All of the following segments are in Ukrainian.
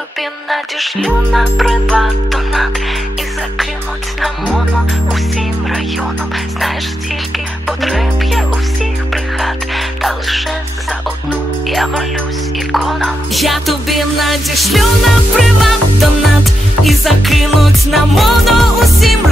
тобі надішлю на приват донат і закинуть на моно усім районом. Знаєш, стільки потреб є у всіх бригад, та лише за одну я молюсь іконам. Я тобі надішлю на приват донат і закинуть на моно усім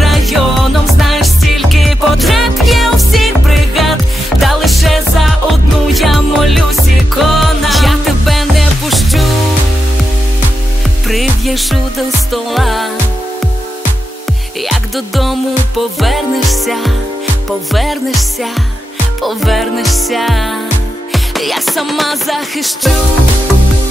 до стола. Як додому повернешся, повернешся, повернешся, я сама захищу,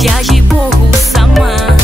я їй Богу сама,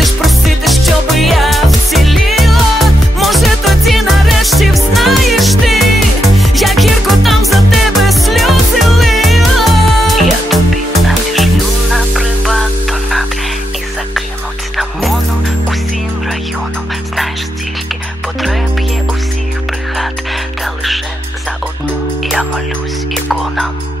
районом. Знаєш, стільки потреб є у всіх бригад, та лише за одну я молюсь іконам.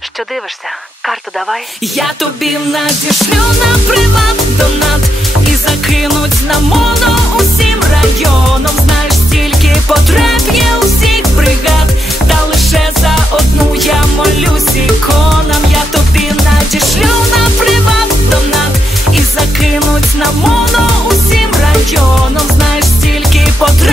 Що дивишся? Карту давай. Я тобі надішлю на приват донат і закинуть на моно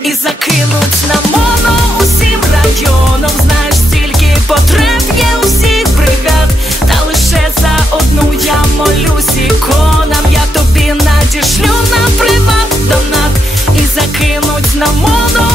і закинуть на моно усім районом. Знаєш, стільки потреб є усіх бригад, та лише за одну я молюсь іконам. Я тобі надішлю на приват донат і закинуть на моно